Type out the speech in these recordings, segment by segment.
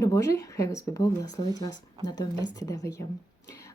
Мир Божий, хай Господь Бог благословить вас на тому місці, де ви є.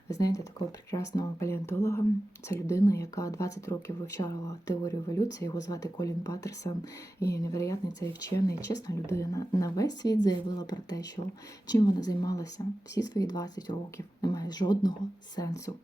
Ви знаєте такого прекрасного палеонтолога. Це людина, яка 20 років вивчала теорію еволюції. Його звати Колін Паттерсон. І невероятний цей вчений, чесна людина. На весь світ заявила про те, що чим вона займалася всі свої 20 років, немає жодного сенсу.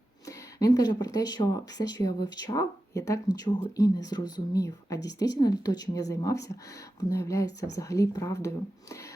Він каже про те, що все, що я вивчав, я так нічого і не зрозумів. А дійсно, то, чим я займався, воно є взагалі правдою.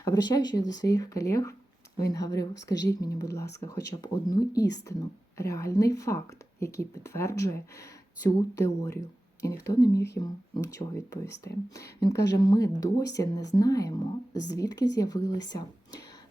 Обращаючись до своїх колег, він говорив: скажіть мені, будь ласка, хоча б одну істину, реальний факт, який підтверджує цю теорію. І ніхто не міг йому нічого відповісти. Він каже: ми досі не знаємо, звідки з'явилися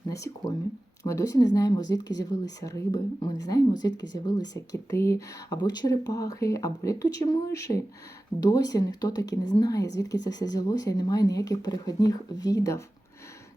насікомі. Ми досі не знаємо, звідки з'явилися риби. Ми не знаємо, звідки з'явилися кити, або черепахи, або літучі миші. Досі ніхто таки не знає, звідки це все взялося, і немає ніяких перехідних відів.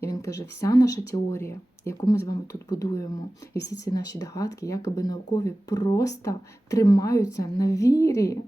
І він каже: вся наша теорія, яку ми з вами тут будуємо, і всі ці наші догадки, якоби наукові, просто тримаються на вірі.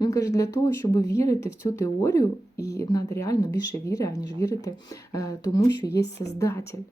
Він каже, для того, щоб вірити в цю теорію, і треба реально більше віри, аніж вірити е, тому, що є Создатель.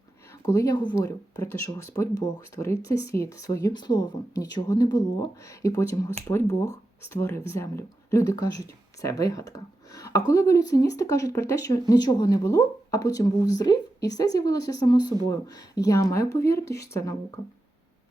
Коли я говорю про те, що Господь Бог створив цей світ своїм словом, нічого не було, і потім Господь Бог створив землю. Люди кажуть, це вигадка. А коли еволюціоністи кажуть про те, що нічого не було, а потім був взрив, і все з'явилося само собою, я маю повірити, що це наука.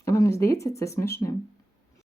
Вам не здається це смішним?